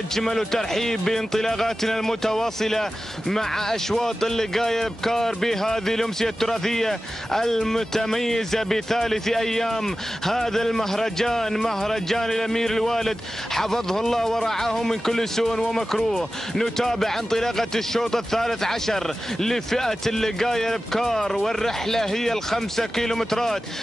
أجمل ترحيب بانطلاقاتنا المتواصلة مع أشواط اللقاية الأبكار بهذه الأمسية التراثية المتميزة بثالث أيام. هذا المهرجان مهرجان الأمير الوالد. حفظه الله ورعاه من كل سوء ومكروه. نتابع انطلاقة الشوط الثالث عشر لفئة اللقاية الأبكار. والرحلة هي الخمسة كيلومترات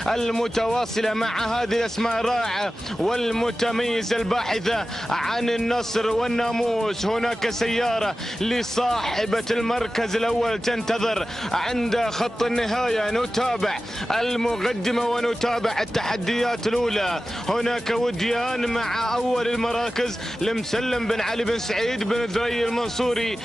المتواصلة مع هذه الأسماء الرائعة والمتميزة الباحثة عن النصر والناموس هناك سيارة لصاحبة المركز الأول تنتظر عند خط النهاية. نتابع المقدمة ونتابع التحديات الأولى. هناك وديان مع أول المراكز لمسلم بن علي بن سعيد بن دري المنصوري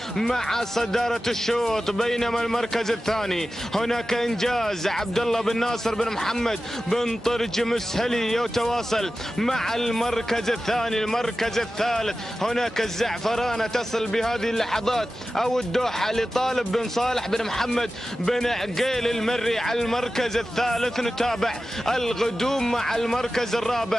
مع صدارة الشوط بينما المركز الثاني. هناك إنجاز عبد الله بن ناصر بن محمد بن طرج مسهلي يتواصل مع المركز الثاني المركز الثالث. هناك الزعفرانة تصل بهذه اللحظات أو الدوحة لطالب بن صالح بن محمد بن عقيل المري على المركز الثالث. نتابع الغدوم مع المركز الرابع.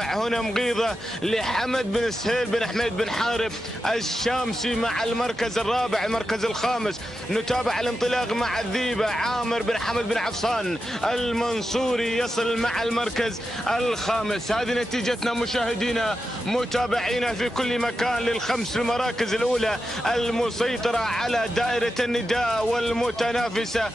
هنا مغيضة لحمد بن سهيل بن حميد بن حارب الشامسي مع المركز الرابع المركز الخامس. نتابع الانطلاق مع الذيبة. عامر بن حمد بن عفصان المنصوري يصل مع المركز الخامس. هذه نتيجتنا مشاهدينا متابعينا في كل مكان للخمس المراكز الأولى المسيطرة على دائرة النداء والمتنافسة.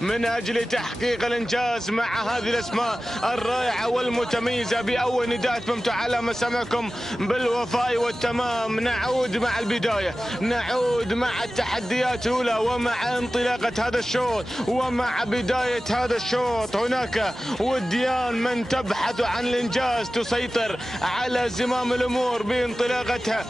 من أجل تحقيق الإنجاز مع هذه الأسماء الرائعة والمتميزة بأول نداء أتممت على مسامعكم بالوفاء والتمام. نعود مع البداية نعود مع التحديات الأولى ومع انطلاقة هذا الشوط ومع بداية هذا الشوط. هناك وديان من تبحث عن الإنجاز تسيطر على زمام الأمور بانطلاقتها.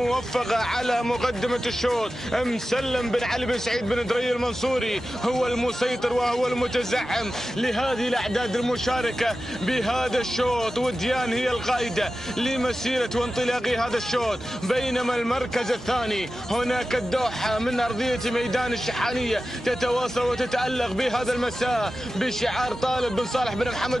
الموفقة على مقدمة الشوط. مسلم بن علي بن سعيد بن دري المنصوري هو المسيطر وهو المتزعم لهذه الأعداد المشاركة بهذا الشوط. وديان هي القائدة لمسيرة وانطلاق هذا الشوط. بينما المركز الثاني هناك الدوحة من أرضية ميدان الشحانية تتواصل وتتألق بهذا المساء بشعار طالب بن صالح بن محمد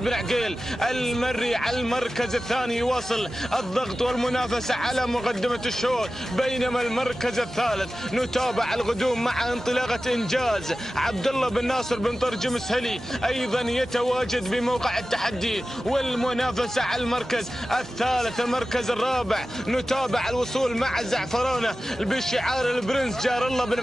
بن عقيل. المري على المركز الثاني يواصل الضغط والمنافسة على مقدمة الشوط. بينما المركز الثالث نتابع الغدوم مع انطلاقة إنجاز. عبد الله بن ناصر بن طرج مسهلي أيضا يتواجد بموقع التحدي والمنافسة على المركز الثالث المركز الرابع. نتابع الوصول مع الزعفرانة بشعار البرنس جار الله بن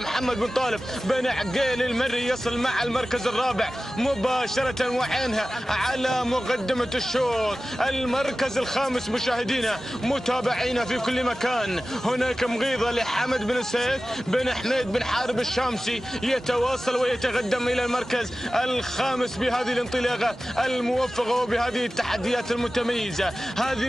محمد بن طالب بن عقيل المري يصل مع المركز الرابع مباشرة وعينها على مقدمة الشوط. المركز الخامس مشاهدينا متابعينا في كل مكان. هناك مغيضة لحمد بن سيف بن حميد بن حارب الشامسي يتواصل ويتقدم إلى المركز الخامس بهذه الانطلاقة الموفقة وبهذه التحديات المتميزة. هذه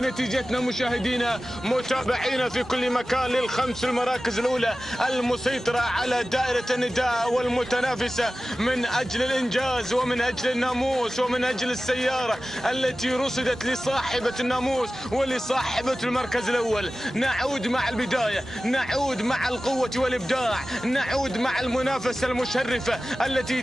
نتيجتنا مشاهدينا متابعينا في كل مكان للخمس المراكز الأولى المسيطرة على دائرة النداء والمتنافسة من أجل الإنجاز ومن أجل الناموس ومن أجل السيارة التي رصدت لصاحبة الناموس ولصاحبة المركز الأول. نعود مع البداية. نعود مع القوة والإبداع. نعود مع المنافسة المشرفة التي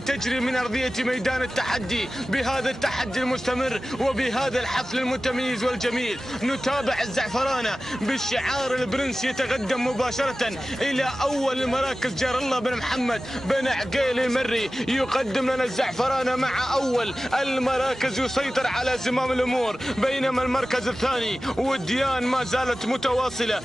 تجري من أرضية ميدان التحدي. بهذا التحدي المستمر وبهذا الحفل المتميز والجميل نتابع الزعفرانة بالشعار البرنس يتقدم مباشرة إلى أول المراكز جار الله بن محمد بن عقيل المري. يقدم لنا الزعفرانة مع أول المراكز يسيطر على زمام الأمور. بينما المركز الثاني وديان ما زالت متواصلة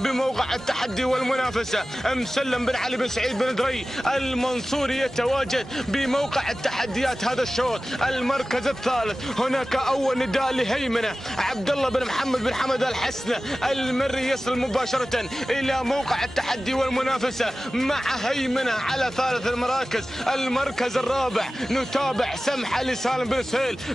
بموقع التحدي والمنافسة. مسلم بن علي بن سعيد بن دري المنصوري يتواجد بموقع التحديات هذا الشوط المركز الثالث. هناك أول نداء لهيمنة. عبد الله بن محمد بن حمد الحسنة المري يصل مباشرة إلى موقع التحدي والمنافسة مع هيمنة على ثالث المراكز. المركز الرابع نتابع سمحة لسالم بن سهيل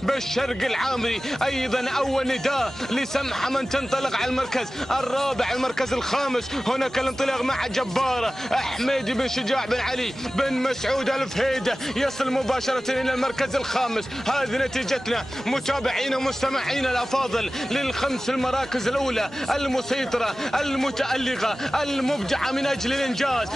بالشرق العامري. أيضا أول نداء لسمحة من تنطلق على المركز الرابع المركز الخامس. هناك الانطلاق مع جبارة حميد بن شجاع بن علي بن مسعود الفهيدة يصل مباشرة إلى المركز الخامس. هذه نتيجتنا. متابعين ومستمعين الأفاضل للخمس المراكز الأولى. المسيطرة المتألقة المبدعة من أجل الإنجاز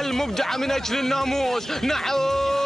المبدعة من أجل الناموس. نعود.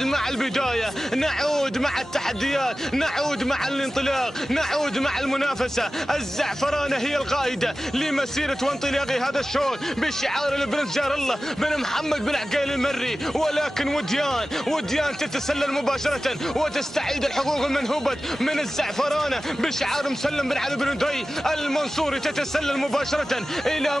نعود مع البداية نعود مع التحديات نعود مع الانطلاق نعود مع المنافسة. الزعفرانة هي القائدة لمسيرة وانطلاق هذا الشوط بشعار البرنس جار الله بن محمد بن عقيل المري. ولكن وديان وديان تتسلل مباشرة وتستعيد الحقوق المنهوبة من الزعفرانة بشعار مسلم بن علي بن دي. المنصوري تتسلل مباشرة إلى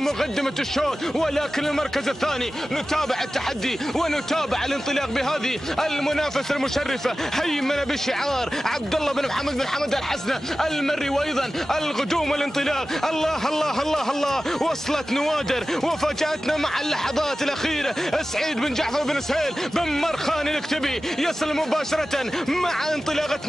مقدمة الشوط. ولكن المركز الثاني نتابع التحدي ونتابع الانطلاق بهذه المنافسة المشرفة هيمنة بشعار عبد الله بن محمد بن حمد الحسنة المري وأيضا القدوم والانطلاق. الله الله الله الله. وصلت نوادر وفاجأتنا مع اللحظات الأخيرة. سعيد بن جعفر بن سهيل بن مرخان الكتبي يصل مباشرة مع انطلاقة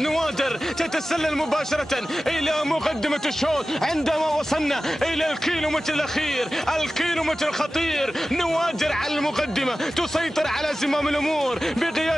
نوادر. تتسلل مباشرة إلى مقدمة الشوط. عندما وصلنا إلى الكيلومتر الأخير الكيلومتر الخطير نوادر على المقدمة تسيطر على زمام الأمور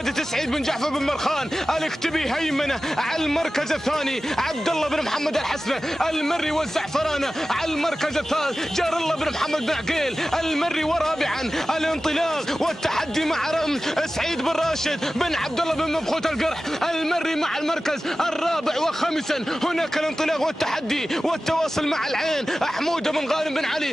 بقيادة سعيد بن جعفر بن مرخان الكتبي هيمنة على المركز الثاني عبد الله بن محمد الحسنة المري والزعفرانة على المركز الثالث جار الله بن محمد بن عقيل المري ورابعا الانطلاق والتحدي مع رمز سعيد بن راشد بن عبد الله بن مبخوت القرح المري مع المركز الرابع وخامسا هناك الانطلاق والتحدي والتواصل مع العين حموده بن غانم بن علي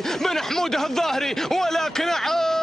بن حمودة الظاهري ولكن عاد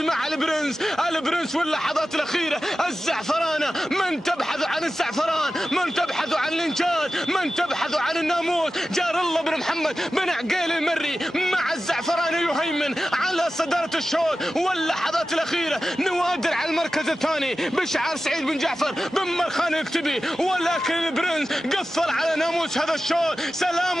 مع البرنس. البرنس واللحظات الأخيرة. الزعفرانة من تبحث عن الزعفران؟ من تبحث عن الإنجاز؟ من تبحث عن الناموس؟ جار الله بن محمد بن عقيل المري مع الزعفران يهيمن على صدارة الشوط. واللحظات الأخيرة. نوادر على المركز الثاني. بشعار سعيد بن جعفر. بن مرخان الكتبي ولكن البرنس قفل على ناموس هذا الشوط سلام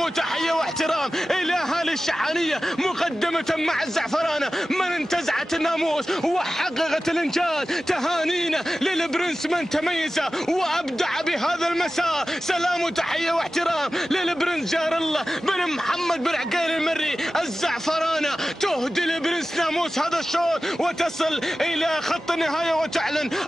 وتحية واحترام. إلى أهالي الشحانية مقدمة مع الزعفرانة. من انتزعت الناموس وحققت الإنجاز. تهانينا للبرنس من تميز وأبدع بهذا المساء سلام وتحية واحترام للبرنس جار الله بن محمد بن عقيل المري. الزعفرانة تهدي البرنس ناموس هذا الشوط وتصل إلى خط النهاية وتعلن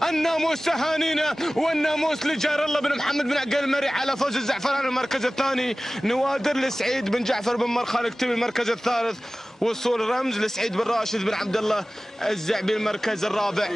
الناموس تهانينا والناموس لجار الله بن محمد بن عقيل المري على فوز الزعفران المركز الثاني. نوادر لسعيد بن جعفر بن مرخان الكتبي المركز الثالث. وصول رمز لسعيد بن راشد بن عبد الله الزعبي المركز الرابع.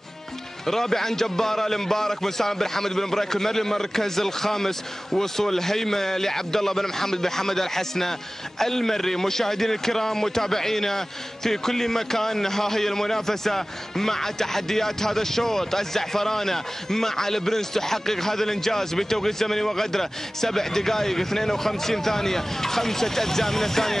رابعا جبارة المبارك بن سالم بن حمد بن بريك المري المركز الخامس وصول هيمة لعبد الله بن محمد بن حمد الحسنة المري. مشاهدينا الكرام متابعينا في كل مكان ها هي المنافسة مع تحديات هذا الشوط. الزعفرانة مع البرنس تحقق هذا الإنجاز بتوقيت زمني وقدره سبع دقائق 52 ثانية خمسة أجزاء من الثانية.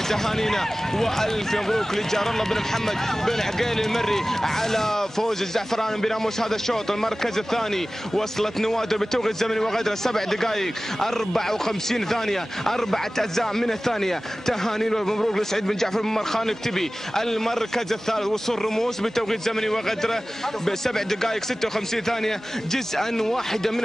تهانينا وألف مبروك لجار الله بن محمد بن عقيل المري على فوز الزعفران بناموس هذا الشوط المركز الثاني. وصلت نوادر بتوقيت زمني وغدره سبع دقائق 54 ثانية أربعة أجزاء من الثانية. تهانينا ومبروك لسعيد بن جعفر بن مرخان الكتبي المركز الثالث وصول رموز بتوقيت زمني وغدره بسبع دقائق 56 ثانية. جزءا واحدة من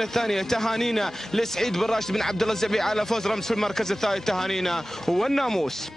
الثانية. تهانينا لسعيد بن راشد بن عبد الله الزبيع على فوز رمز في المركز الثالث. تهانينا والناموس.